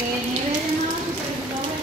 que nieve